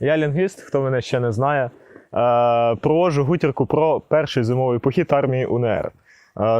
Я лінгвіст, хто мене ще не знає. Е, Проводжу гутірку про перший зимовий похід армії УНР. Е,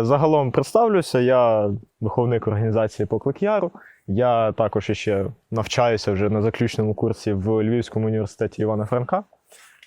Загалом представлюся, я виховник організації Поклик Яру. Я також ще навчаюся вже на заключному курсі в Львівському університеті Івана Франка.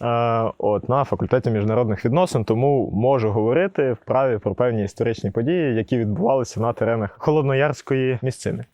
Е, От, на факультеті міжнародних відносин, тому можу говорити вправі про певні історичні події, які відбувалися на теренах холодноярської місцини.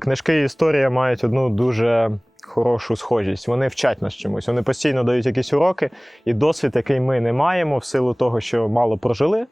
Книжки і історія мають одну дуже хорошу схожість. Вони вчать нас чомусь. Вони постійно дають якісь уроки, і досвід, який ми не маємо, в силу того, що мало прожили. е,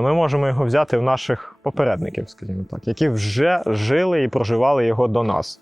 Ми можемо його взяти в наших попередників, скажімо так, які вже жили і проживали його до нас.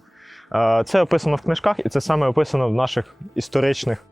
Е, Це описано в книжках, і це саме описано в наших історичних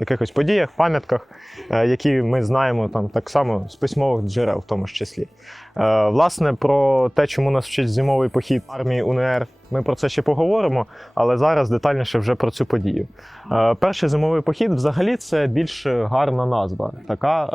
якихось подіях, пам'ятках, е, які ми знаємо там так само з письмових джерел, в тому ж числі. Е, Власне, про те, чому нас вчить зимовий похід армії УНР, ми про це ще поговоримо, але зараз детальніше вже про цю подію. Е, Перший зимовий похід взагалі це більш гарна назва така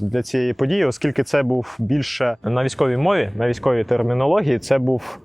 для цієї події, оскільки це був більше на військовій мові, на військовій термінології, це був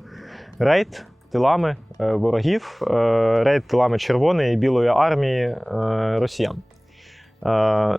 рейд тилами е, ворогів, е, рейд тилами Червоної і Білої армії е, росіян.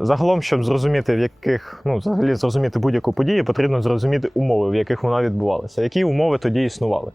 Загалом, щоб зрозуміти, в яких ну, взагалі зрозуміти будь-яку подію, потрібно зрозуміти умови, в яких вона відбувалася. Які умови тоді існували?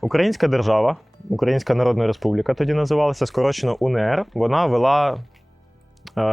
Українська держава, Українська Народна Республіка тоді називалася скорочено УНР. Вона вела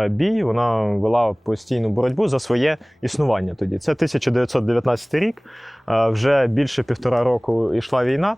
бій, вона вела постійну боротьбу за своє існування тоді. Це 1919 рік. Вже більше півтора року йшла війна.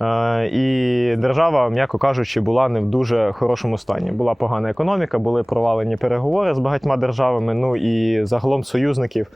Е, І держава, м'яко кажучи, була не в дуже хорошому стані. Була погана економіка, були провалені переговори з багатьма державами. Ну і загалом союзників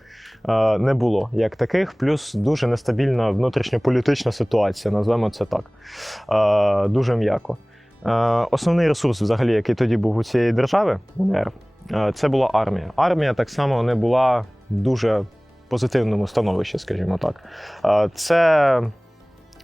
е, не було як таких. Плюс дуже нестабільна внутрішньополітична ситуація, назвемо це так. Е, Дуже м'яко. Основний ресурс, взагалі, який тоді був у цієї держави, УНР, це була армія. Армія так само не була в дуже позитивному становищі, скажімо так. Це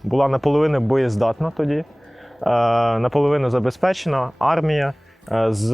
була наполовину боєздатна тоді, е, наполовину забезпечена армія е, з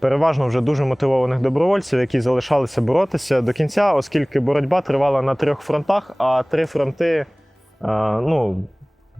переважно вже дуже мотивованих добровольців, які залишалися боротися до кінця, оскільки боротьба тривала на трьох фронтах, а три фронти е, ну,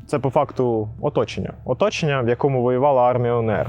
це по факту оточення. Оточення, в якому воювала армія УНР.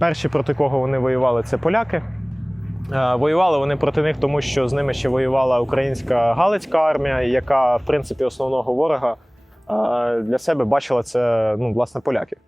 Перші, проти кого вони воювали, це поляки. Воювали вони проти них, тому що з ними ще воювала українська Галицька армія, яка, в принципі, основного ворога для себе бачила це ну, власне поляків.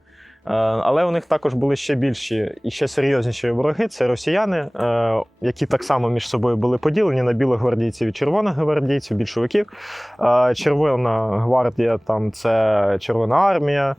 Е, Але у них також були ще більші і ще серйозніші вороги це росіяни, е, які так само між собою були поділені на білогвардійців і червоних гвардійців, більшовиків. Е, Червона гвардія там це Червона армія,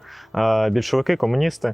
більшовики, комуністи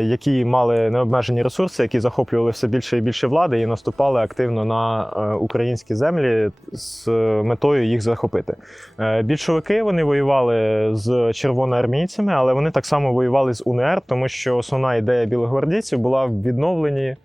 які мали необмежені ресурси, які захоплювали все більше і більше влади і наступали активно на е, українські землі з метою їх захопити. Е, Більшовики вони воювали з червоноармійцями, але вони так само воювали з УНР, тому що основна ідея білогвардійців була в відновленні е,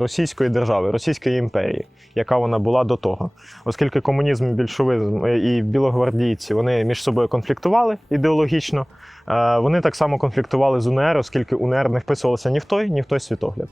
Російської держави, Російської імперії, яка вона була до того. Оскільки комунізм, більшовизм е, і білогвардійці вони між собою конфліктували ідеологічно, е, вони так само конфліктували з УНР, оскільки УНР не вписувалося ні в той, ні в той світогляд.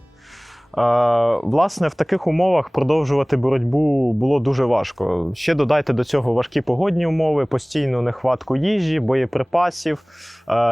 Власне, в таких умовах продовжувати боротьбу було дуже важко. Ще додайте до цього важкі погодні умови, постійну нехватку їжі, боєприпасів,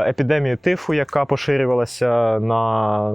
епідемію тифу, яка поширювалася на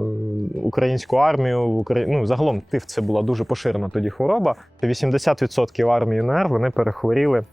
українську армію. В Украї... ну, загалом тиф це була дуже поширена тоді хвороба. 80% армії УНР вони перехворіли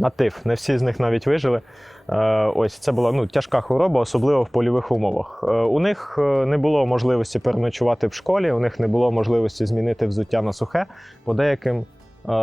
на тиф. Не всі з них навіть вижили. Е, Ось це була ну, тяжка хвороба, особливо в польових умовах. Е, У них е, не було можливості переночувати в школі, у них не було можливості змінити взуття на сухе. По деяким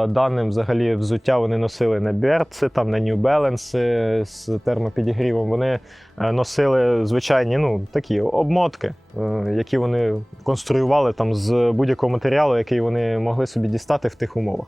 даним, взагалі, взуття вони носили не берци, там не New Balance з термопідігрівом. Вони е, носили звичайні ну, такі обмотки, е, які вони конструювали там з будь-якого матеріалу, який вони могли собі дістати в тих умовах.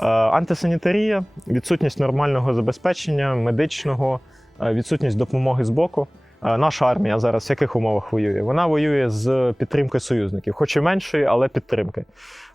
Е, Антисанітарія, відсутність нормального забезпечення, медичного, е, відсутність допомоги з боку. Е, Наша армія зараз в яких умовах воює? Вона воює з підтримкою союзників, хоч і меншої, але підтримки.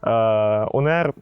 Е, УНР,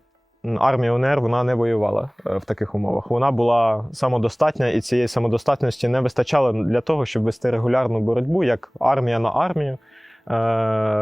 армія УНР вона не воювала е, в таких умовах. Вона була самодостатня, і цієї самодостатності не вистачало для того, щоб вести регулярну боротьбу як армія на армію е,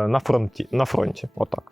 на фронті. На фронті отак.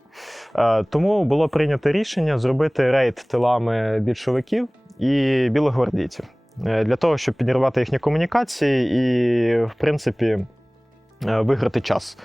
Е, Тому було прийнято рішення зробити рейд тилами більшовиків і білогвардійців для того, щоб підірвати їхні комунікації і, в принципі, виграти час.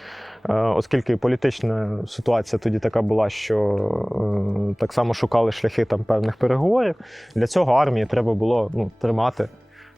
Е, Оскільки політична ситуація тоді така була, що е, так само шукали шляхи там певних переговорів. Для цього армії треба було ну, тримати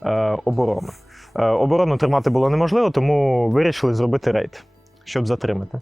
е, оборону. Оборону тримати було неможливо, тому вирішили зробити рейд, щоб затримати.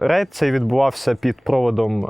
Рейд цей відбувався під проводом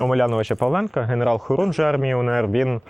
Омеляновича Павленка, генерал Хорунжий армії УНР. Він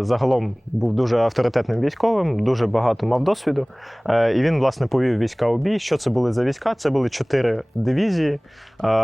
загалом був дуже авторитетним військовим, дуже багато мав досвіду. Е, і він, власне, повів війська у бій. Що це були за війська? Це були чотири дивізії, е,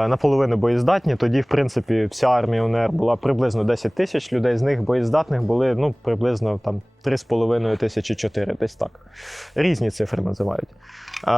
наполовину боєздатні. Тоді, в принципі, вся армія УНР була приблизно 10 тисяч людей. З них боєздатних були ну, приблизно там 3,5 тисячі 4, десь так. Різні цифри називають. Е,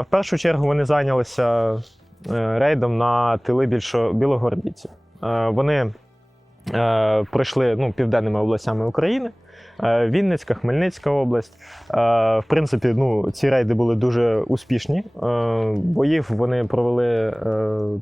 в першу чергу вони зайнялися е, рейдом на тили більшо білогвардійців. Е, Вони е, пройшли ну, південними областями України. Е, Вінницька, Хмельницька область. Е, В принципі, ну, ці рейди були дуже успішні. Е, Боїв вони провели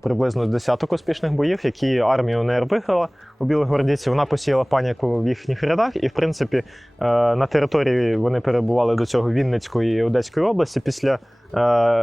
приблизно десяток успішних боїв, які армія УНР виграла у білогвардійці. Вона посіяла паніку в їхніх рядах, і в принципі на території вони перебували до цього Вінницької і Одеської області. Після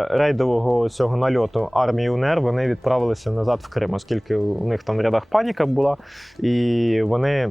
рейдового цього нальоту армії УНР вони відправилися назад в Крим, оскільки у них там в рядах паніка була, і вони,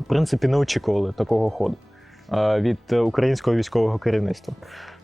в принципі, не очікували такого ходу е, від е, українського військового керівництва.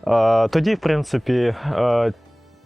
Е, Тоді, в принципі,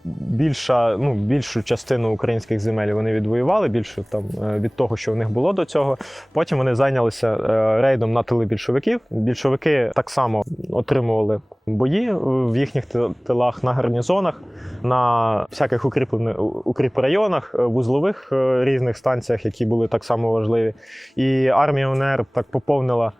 більша, ну, більшу частину українських земель вони відвоювали, більше там е, від того, що в них було до цього. Потім вони зайнялися е, рейдом на тили більшовиків. Більшовики так само отримували бої в їхніх ти- тилах на гарнізонах, на всяких укріплених укріпрайонах, е, вузлових різних станціях, які були так само важливі. І армія УНР так поповнила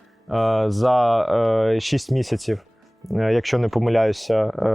за 6 місяців. Е, Якщо не помиляюся, е,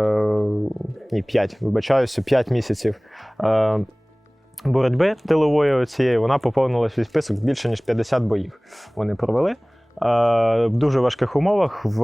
ні, 5, вибачаюся, 5 місяців е, боротьби тилової цієї, вона поповнила свій список більше ніж 50 боїв. Вони провели в дуже важких умовах, в,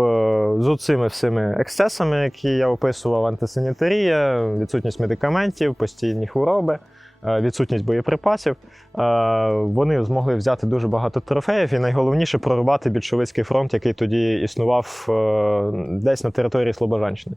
з цими всіми ексцесами, які я описував: антисанітарія, відсутність медикаментів, постійні хвороби, відсутність боєприпасів. Е, Вони змогли взяти дуже багато трофеїв і найголовніше прорвати більшовицький фронт, який тоді існував е, десь на території Слобожанщини.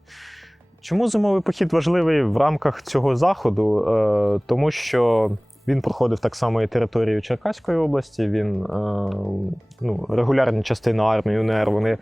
Чому зимовий похід важливий в рамках цього заходу? Е, Тому що він проходив так само і територію Черкаської області. Він е, ну, регулярні частини армії УНР вони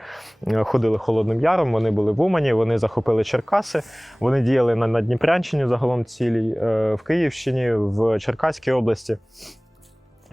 е, ходили Холодним Яром, вони були в Умані, вони захопили Черкаси, вони діяли на, Дніпрянщині загалом цілій, е, в Київщині, в Черкаській області.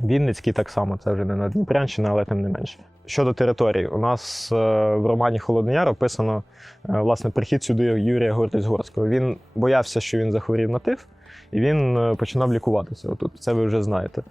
Вінницький так само, це вже не на Дніпрянщина, але тим не менше. Щодо території, у нас е, в романі Холодний Яр описано е, власне прихід сюди Юрія Гортиць-Горського. Він боявся, що він захворів на тиф, і він е, починав лікуватися. Отут це ви вже знаєте.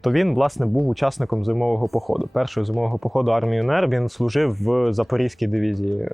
То він, власне, був учасником зимового походу. Першого зимового походу армії УНР він служив в Запорізькій дивізії.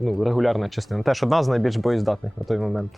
Ну, регулярна частина. Теж одна з найбільш боєздатних на той момент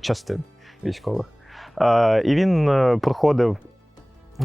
частин військових. Е, І він е, проходив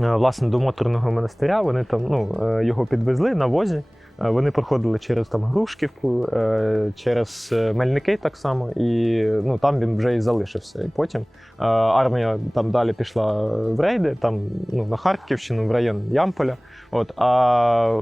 е, власне до моторного монастиря. Вони там ну, його підвезли на возі. Е, Вони проходили через там Грушківку, е, через е, Мельники так само, і ну, там він вже і залишився. І потім армія там далі пішла в рейди, там ну, на Харківщину, в район Ямполя. От, а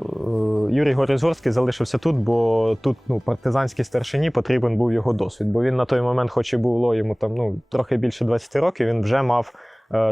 Юрій Горизгорський залишився тут, бо тут ну, партизанській старшині потрібен був його досвід. Бо він на той момент, хоч і було йому там ну, трохи більше 20 років, він вже мав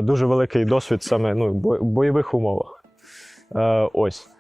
дуже великий досвід саме ну, в бойових умовах. Ось.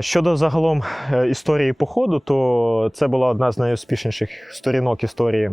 Щодо загалом е, історії походу, то це була одна з найуспішніших сторінок історії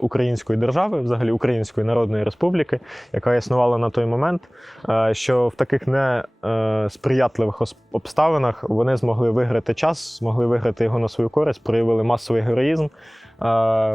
Української держави, взагалі Української Народної Республіки, яка існувала на той момент. е, Що в таких несприятливих обставинах вони змогли виграти час, змогли виграти його на свою користь, проявили масовий героїзм. Е,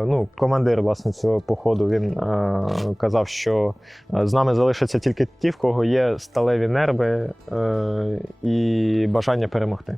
Ну, командир власне цього походу він е, казав, що е, з нами залишаться тільки ті, в кого є сталеві нерви е, і бажання перемогти.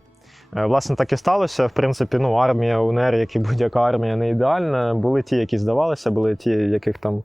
Е, Власне, так і сталося. В принципі, ну, армія УНР, як і будь-яка армія, не ідеальна. Були ті, які здавалися, були ті, яких там,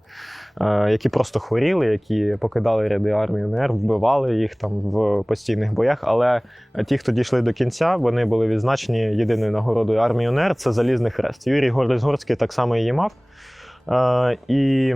е, які просто хворіли, які покидали ряди армії УНР, вбивали їх там в постійних боях. Але ті, хто дійшли до кінця, вони були відзначені єдиною нагородою армії УНР це залізний хрест. Юрій Гордис-Горський так само її мав. Е, І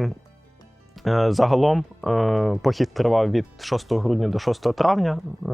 Загалом е, похід тривав від 6 грудня до 6 травня е,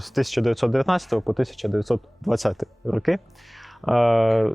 з 1919 по 1920 роки. Е,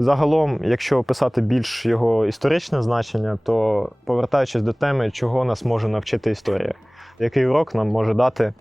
Загалом, якщо описати більш його історичне значення, то повертаючись до теми, чого нас може навчити історія, який урок нам може дати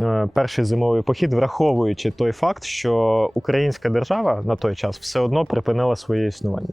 е, перший зимовий похід, враховуючи той факт, що українська держава на той час все одно припинила своє існування.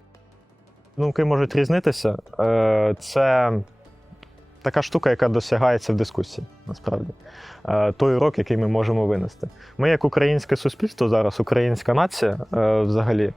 Думки можуть різнитися. Е, Це така штука, яка досягається в дискусії, насправді. Е, Той урок, який ми можемо винести. Ми, як українське суспільство, зараз українська нація е, взагалі.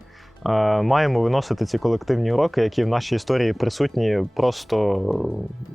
Е, Маємо виносити ці колективні уроки, які в нашій історії присутні просто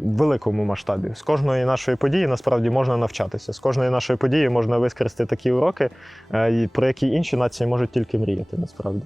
в великому масштабі. З кожної нашої події насправді можна навчатися. З кожної нашої події можна вискрести такі уроки, е, про які інші нації можуть тільки мріяти, насправді.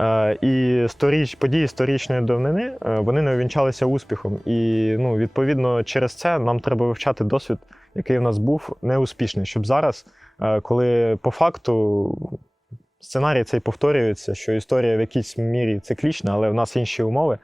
Е, І сторіч, події сторічної давнини вони не увінчалися успіхом. І ну, відповідно через це нам треба вивчати досвід, який у нас був неуспішний, щоб зараз, коли по факту сценарій цей повторюється, що історія в якійсь мірі циклічна, але в нас інші умови,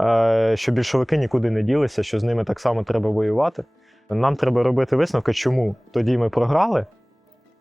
е, що більшовики нікуди не ділися, що з ними так само треба воювати. Нам треба робити висновки, чому тоді ми програли,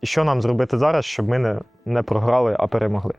і що нам зробити зараз, щоб ми не, не програли, а перемогли.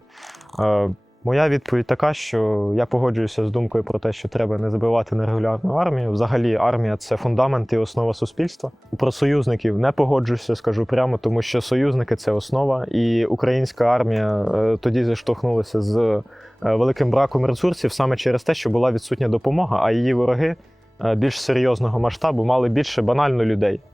Моя відповідь така, що я погоджуюся з думкою про те, що треба не забивати нерегулярну армію. Взагалі, армія це фундамент і основа суспільства. Про союзників не погоджуюся, скажу прямо, тому що союзники це основа, і українська армія е, тоді зіштовхнулася з е, великим браком ресурсів саме через те, що була відсутня допомога, а її вороги е, більш серйозного масштабу мали більше банально людей.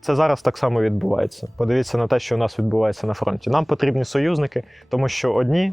Це зараз так само відбувається. Подивіться на те, що у нас відбувається на фронті. Нам потрібні союзники, тому що одні,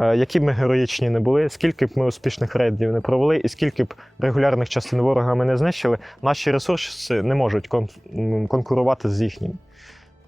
які б ми героїчні не були, скільки б ми успішних рейдів не провели, і скільки б регулярних частин ворога ми не знищили, наші ресурси не можуть кон- конкурувати з їхніми.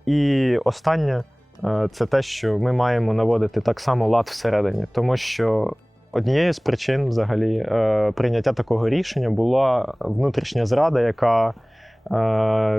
І останнє е, це те, що ми маємо наводити так само лад всередині, тому що. Однією з причин взагалі е, прийняття такого рішення була внутрішня зрада, яка е,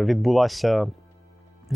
відбулася е,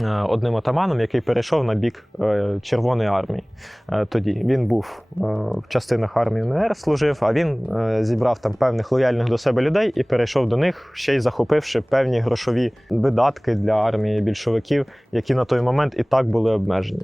одним отаманом, який перейшов на бік е, Червоної армії. Е, Тоді він був е, в частинах армії УНР, служив, а він е, зібрав там певних лояльних до себе людей і перейшов до них, ще й захопивши певні грошові видатки для армії більшовиків, які на той момент і так були обмежені.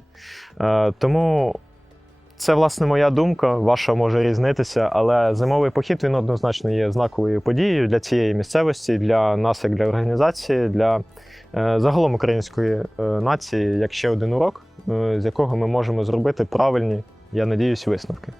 Е, Тому це, власне, моя думка, ваша може різнитися, але зимовий похід він однозначно є знаковою подією для цієї місцевості, для нас, як для організації, для е, загалом української е, нації, як ще один урок, е, з якого ми можемо зробити правильні, я надіюсь, висновки.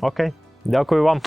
Окей, дякую вам.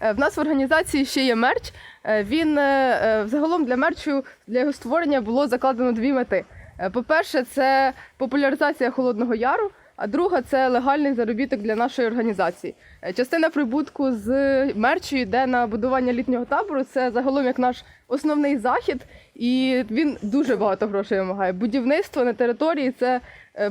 В нас в організації ще є мерч. Він е, е, загалом для мерчу для його створення було закладено дві мети. Е, По-перше, це популяризація Холодного Яру, а друга це легальний заробіток для нашої організації. Е, Частина прибутку з мерчу йде на будування літнього табору. Це загалом як наш основний захід, і він дуже багато грошей вимагає. Будівництво на території це е,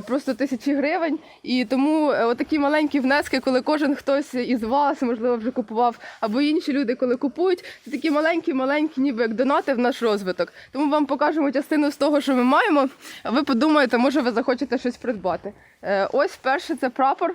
просто тисячі гривень. І тому е, отакі маленькі внески, коли кожен хтось із вас, можливо, вже купував, або інші люди, коли купують, це такі маленькі-маленькі, ніби як донати в наш розвиток. Тому вам покажемо частину з того, що ми маємо. Ви подумаєте, може ви захочете щось придбати. Е, Ось перше це прапор.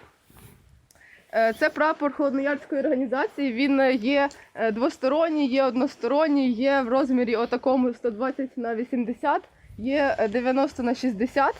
Е, Це прапор холодноярської організації. Він е, є е, двосторонній, є односторонній, є в розмірі отакому 120 на 80, є е, 90 на 60.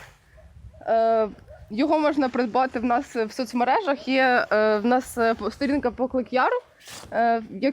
Е, Його можна придбати в нас в соцмережах. Є в нас сторінка Поклик Яру,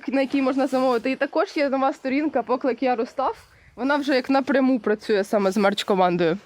на якій можна замовити. І також є нова сторінка Поклик Яру Став. Вона вже як напряму працює саме з мерч-командою.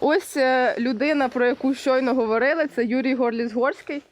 Ось людина, про яку щойно говорили, це Юрій Горліс-Горський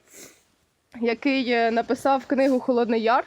який е, написав книгу Холодний Яр.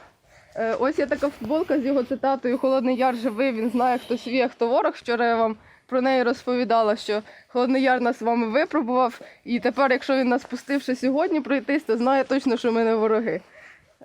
Е, Ось є така футболка з його цитатою Холодний Яр живий, він знає, хто свій, а хто ворог. Вчора я вам про неї розповідала, що Холодний Яр нас з вами випробував, і тепер, якщо він нас пустив ще сьогодні пройтись, то знає точно, що ми не вороги.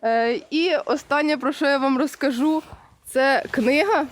Е, І останнє, про що я вам розкажу, це книга.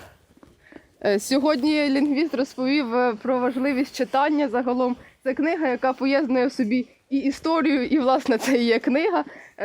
Сьогодні лінгвіст розповів про важливість читання загалом. Це книга, яка поєднує собі і історію, і власне це і є книга,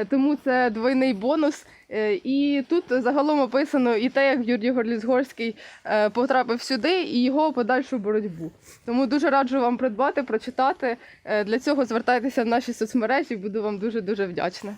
тому це двойний бонус. Е, І тут загалом описано і те, як Юрій Горліцгорський е, потрапив сюди, і його подальшу боротьбу. Тому дуже раджу вам придбати, прочитати. Е, Для цього звертайтеся в наші соцмережі, буду вам дуже дуже вдячна.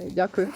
Е, Дякую.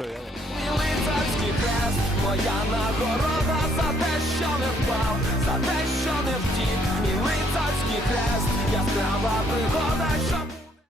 Мій лицарський хрест, моя нагорода за те, що не впав, за те, що не втік, мій лицарський хрест, яскрава пригода